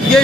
আজকে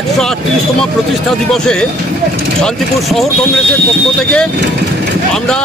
একশো আটত্রিশতম প্রতিষ্ঠা দিবসে শান্তিপুর শহর কংগ্রেসের পক্ষ থেকে আমরা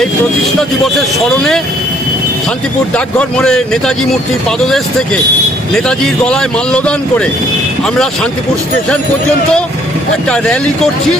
এই প্রতিষ্ঠা দিবসের স্মরণে শান্তিপুর ডাকঘর মোড়ে নেতাজি মূর্তির পাদদেশ থেকে নেতাজির গলায় মাল্যদান করে আমরা শান্তিপুর স্টেশন পর্যন্ত একটা র্যালি করছি।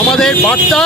আমাদের বার্তা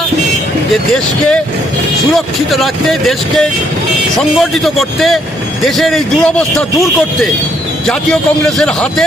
যে দেশকে সুরক্ষিত রাখতে, দেশকে সংগঠিত করতে, দেশের এই দুরবস্থা দূর করতে জাতীয় কংগ্রেসের হাতে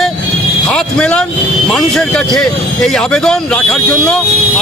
হাত মেলান মানুষের কাছে এই আবেদন রাখার জন্য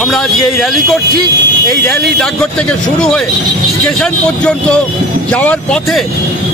আমরা আজকে এই র্যালি করছি। এই র্যালি ডাকঘর থেকে শুরু হয়ে স্টেশন পর্যন্ত যাওয়ার পথে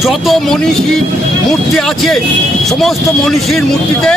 যত মনীষীর মূর্তি আছে সমস্ত মনীষীর মূর্তিতে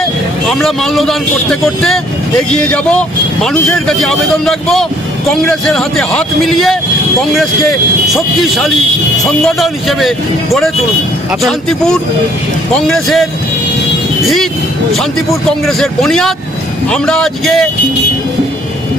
আমরা মাল্যদান করতে করতে এগিয়ে যাব। মানুষের কাছে আবেদন রাখব। কংগ্রেসের হাতে হাত মিলিয়ে কংগ্রেসকে শক্তিশালী সংগঠন হিসেবে গড়ে তুলুন শান্তিপুর কংগ্রেসের ভিত শান্তিপুর কংগ্রেসের বুনিয়াদ। আমরা আজকে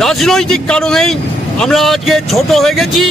রাজনৈতিক কারণেই আমরা আজকে ছোট হয়ে গেছি।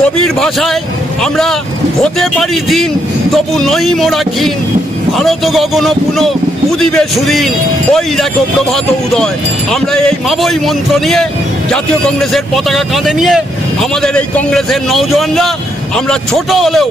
কবির ভাষায় আমরা হতে পারি দিন, তবু নই মোরা ক্ষীণ। ভারত গগন পুন, উদিবে সুদিন। ওই দেখো প্রভাত উদয়। আমরা এই মাবই মন্ত্র নিয়ে, জাতীয় কংগ্রেসের পতাকা কাঁধে নিয়ে, আমাদের এই কংগ্রেসের নৌজওয়ানরা আমরা ছোট হলেও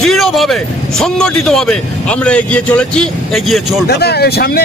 দৃঢ়ভাবে সংগঠিতভাবে আমরা এগিয়ে চলেছি এগিয়ে চলব। সামনে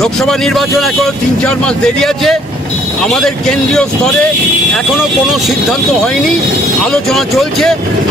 লোকসভা নির্বাচন এখনও তিন চার মাস দেরি আছে। আমাদের কেন্দ্রীয় স্তরে এখনও কোনো সিদ্ধান্ত হয়নি। আলোচনা চলছে।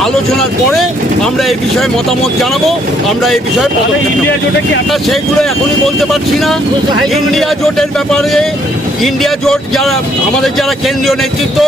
আলোচনার পরে আমরা এই বিষয়ে মতামত জানাব। আমরা এই বিষয়ে পদক্ষেপ ইন্ডিয়া জোটে কি আমরা সেগুলো এখনই বলতে পারছি না। ইন্ডিয়া জোটের ব্যাপারে ইন্ডিয়া জোট যারা আমাদের যারা কেন্দ্রীয় নেতৃত্ব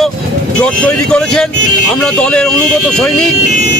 জোট তৈরি করেছেন। আমরা দলের অনুগত সৈনিক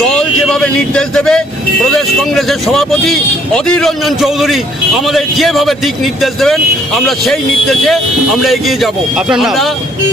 দল যেভাবে নির্দেশ দেবে প্রদেশ কংগ্রেসের সভাপতি অধীর রঞ্জন চৌধুরী আমাদের যেভাবে দিক নির্দেশ দেবেন আমরা সেই নির্দেশে আমরা এগিয়ে যাব? আমরা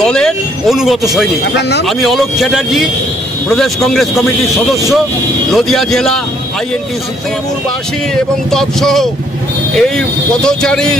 দলের অনুগত সৈনিক। আপনার আমি অলোক চ্যাটার্জি প্রদেশ কংগ্রেস কমিটির সদস্য নদিয়া জেলা আইএনটিউসি শান্তিপুরবাসী এবং তৎসহ এই পথচারী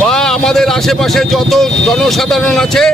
বা আমাদের আশেপাশে যত জনসাধারণ আছে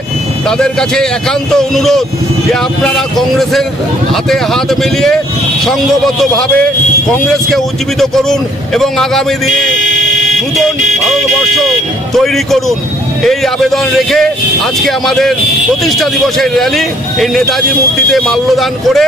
তাদের কাছে একান্ত অনুরোধ যে আপনারা কংগ্রেসের হাতে হাত মিলিয়ে সংঘবদ্ধভাবে কংগ্রেসকে উজ্জীবিত করুন এবং আগামী দিনে নূতন ভারতবর্ষ তৈরি করুন। এই আবেদন রেখে আজকে আমাদের প্রতিষ্ঠা দিবসের র্যালি এই নেতাজি মূর্তিতে মাল্যদান করে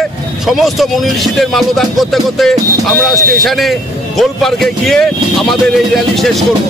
সমস্ত মনীষীদের মাল্যদান করতে করতে আমরা স্টেশনে গোল পার্কে গিয়ে আমাদের এই র্যালি শেষ করব।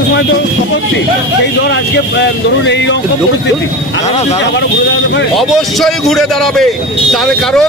সময় তো সেই আজকে ধরুন এই পরিস্থিতি। অবশ্যই ঘুরে দাঁড়াবে। তার কারণ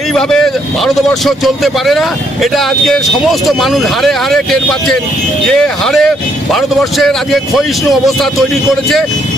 এইভাবে ভারতবর্ষ চলতে পারে না। এটা আজকে সমস্ত মানুষ হারে হারে টের পাচ্ছেন যে হারে ভারতবর্ষের আজকে ক্ষয়িষ্ণু অবস্থা তৈরি করেছে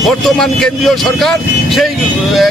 বর্তমান কেন্দ্রীয় সরকার। সেই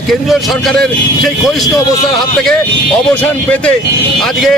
কেন্দ্রীয় সরকারের সেই ক্ষয়িষ্ণু অবস্থার হাত থেকে অবসান পেতে আজকে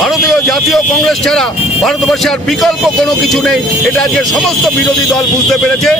ভারতীয় জাতীয় কংগ্রেস ছাড়া ভারতবর্ষে আর বিকল্প কোনো কিছু নেই। এটা আজকে সমস্ত বিরোধী দল বুঝতে পেরেছে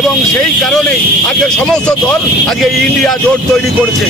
এবং সেই কারণেই আজকে সমস্ত দল আজকে ইন্ডিয়া জোট তৈরি করেছে।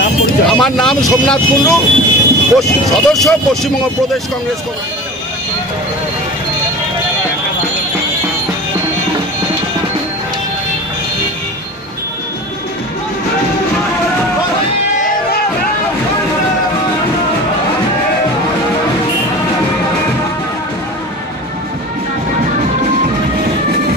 নাম আমার নাম সোমনাথ কুন্ডু সদস্য পশ্চিমবঙ্গ প্রদেশ কংগ্রেস কমিটি।